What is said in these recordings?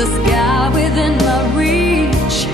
the sky within my reach,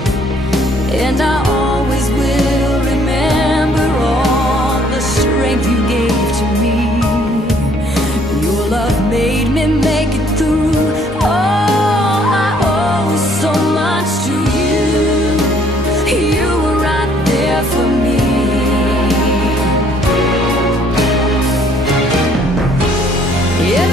and I always will remember all the strength you gave to me. Your love made me make it.